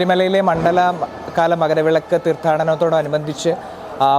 ശബരിമലയിലെ മണ്ഡല കാല മകരവിളക്ക് തീർത്ഥാടനത്തോടനുബന്ധിച്ച്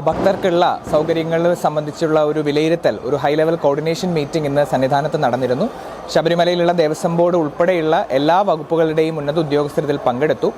ഭക്തർക്കുള്ള സൗകര്യങ്ങൾ സംബന്ധിച്ചുള്ള ഒരു വിലയിരുത്തൽ ഒരു ഹൈ ലെവൽ കോർഡിനേഷൻ മീറ്റിംഗ് ഇന്ന് സന്നിധാനത്ത് നടന്നിരുന്നു. ശബരിമലയിലുള്ള ദേവസ്വം ബോർഡ് ഉൾപ്പെടെയുള്ള എല്ലാ വകുപ്പുകളുടെയും ഉന്നത ഉദ്യോഗസ്ഥർ ഇതിൽ പങ്കെടുത്തു.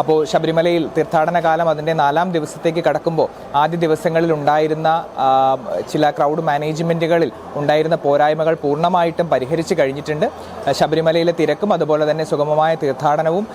അപ്പോൾ ശബരിമലയിൽ തീർത്ഥാടന കാലം അതിന്റെ നാലാം ദിവസത്തേക്ക് കടക്കുമ്പോൾ ആദ്യ ദിവസങ്ങളിൽ ഉണ്ടായിരുന്ന ചില ക്രൗഡ് മാനേജ്മെന്റുകളിൽ ഉണ്ടായിരുന്ന പോരായ്മകൾ പൂർണമായിട്ടും പരിഹരിച്ച് കഴിഞ്ഞിട്ടുണ്ട്. ശബരിമലയിലെ തിരക്കും അതുപോലെ തന്നെ സുഗമമായ തീർത്ഥാടനവും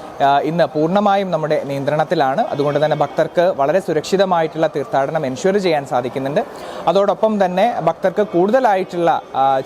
ഇന്ന് പൂർണമായും നമ്മുടെ നിയന്ത്രണത്തിലാണ്. അതുകൊണ്ട് തന്നെ ഭക്തർക്ക് വളരെ സുരക്ഷിതമായിട്ടുള്ള തീർത്ഥാടനം എൻഷുർ ചെയ്യാൻ സാധിക്കുന്നുണ്ട്. അതോടൊപ്പം തന്നെ ഭക്തർക്ക് കൂടുതലായിട്ടുള്ള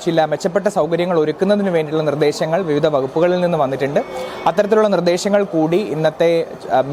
ചില മെച്ചപ്പെട്ട സൗകര്യങ്ങൾ ഒരുക്കുന്നതിന് വേണ്ടിയുള്ള നിർദ്ദേശങ്ങൾ വിവിധ വകുപ്പുകളിൽ നിന്ന് വന്നിട്ടുണ്ട്. അത്തരത്തിലുള്ള നിർദ്ദേശങ്ങൾ കൂടി ഇന്നത്തെ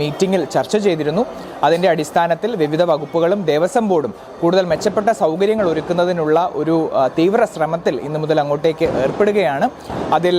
മീറ്റിംഗിൽ ചർച്ച ചെയ്തിരുന്നു. അതിന്റെ അടിസ്ഥാനത്തിൽ വിവിധ വകുപ്പുകളും ദേവസ്വം ബോർഡും കൂടുതൽ മെച്ചപ്പെട്ട സൗകര്യങ്ങൾ ഒരുക്കുന്നതിനുള്ള ഒരു തീവ്ര ശ്രമത്തിൽ ഇന്നു മുതൽ അങ്ങോട്ടേക്ക് ഏർപ്പെടുകയാണ്. അതിൽ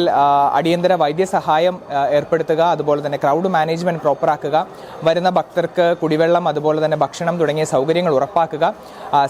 അടിയന്തര വൈദ്യസഹായം ഏർപ്പെടുത്തുക അതുപോലെ തന്നെ ക്രൗഡ് മാനേജ്മെന്റ് പ്രോപ്പറാക്കുക വരുന്ന ഭക്തർക്ക് കുടിവെള്ളം അതുപോലെ തന്നെ ഭക്ഷണം തുടങ്ങിയ സൗകര്യങ്ങൾ ഉറപ്പാക്കുക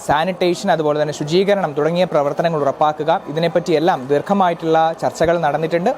സാനിറ്റേഷൻ അതുപോലെ തന്നെ ശുചീകരണം തുടങ്ങിയ പ്രവർത്തനങ്ങൾ ഉറപ്പാക്കുക ഇതിനെപ്പറ്റിയെല്ലാം ദീർഘമായിട്ടുള്ള ചർച്ചകൾ നടന്നിട്ടുണ്ട്.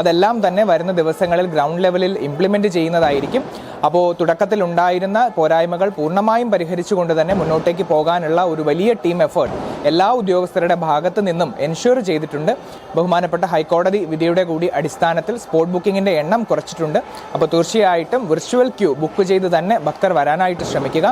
അതെല്ലാം തന്നെ വരുന്ന ദിവസങ്ങളിൽ ഗ്രൗണ്ട് ലെവലിൽ ഇംപ്ലിമെന്റ് ചെയ്യുന്നതായിരിക്കും. അപ്പോൾ തുടക്കത്തിൽ ഉണ്ടായിരുന്ന പോരായ്മകൾ പൂർണമായും പരിഹരിച്ചുകൊണ്ട് തന്നെ മുന്നോട്ടേക്ക് പോകാനുള്ള ഒരു വലിയ ടീം എഫേർട്ട് എല്ലാ ഉദ്യോഗസ്ഥരുടെ ഭാഗത്തു നിന്നും എൻഷുർ ചെയ്തിട്ടുണ്ട്. ബഹുമാനപ്പെട്ട ഹൈക്കോടതി വിധിയുടെ കൂടി അടിസ്ഥാനത്തിൽ സ്പോട്ട് ബുക്കിങ്ങിന്റെ എണ്ണം കുറച്ചിട്ടുണ്ട്. അപ്പോൾ തീർച്ചയായിട്ടും വിർച്വൽ ക്യൂ ബുക്ക് ചെയ്ത് തന്നെ ഭക്തർ വരാനായിട്ട് ശ്രമിക്കുക.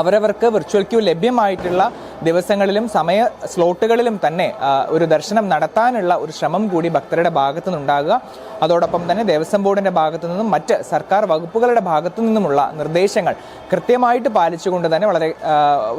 അവരവർക്ക് വിർച്വൽ ക്യൂ ലഭ്യമായിട്ടുള്ള ദിവസങ്ങളിലും സമയ സ്ലോട്ടുകളിലും തന്നെ ഒരു ദർശനം നടത്താനുള്ള ഒരു ശ്രമം കൂടി ഭക്തരുടെ ഭാഗത്തു നിന്നുണ്ടാകുക. അതോടൊപ്പം തന്നെ ദേവസ്വം ബോർഡിന്റെ ഭാഗത്തു നിന്നും മറ്റ് സർക്കാർ വകുപ്പുകളുടെ ഭാഗത്തു നിന്നുമുള്ള നിർദ്ദേശങ്ങൾ കൃത്യമായിട്ട് പാലിച്ചുകൊണ്ട് തന്നെ വളരെ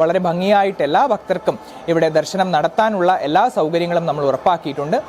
വളരെ ഭംഗിയായിട്ട് എല്ലാ ഭക്തർക്കും ഇവിടെ ദർശനം നടത്താനുള്ള എല്ലാ സൗകര്യങ്ങളും നമ്മൾ ഉറപ്പാക്കിയിട്ടുണ്ട്.